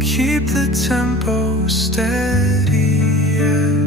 Keep the tempo steady yet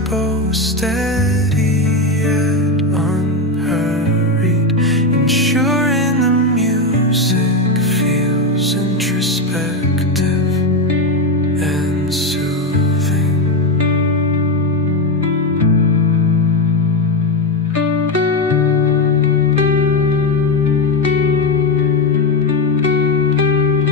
tempo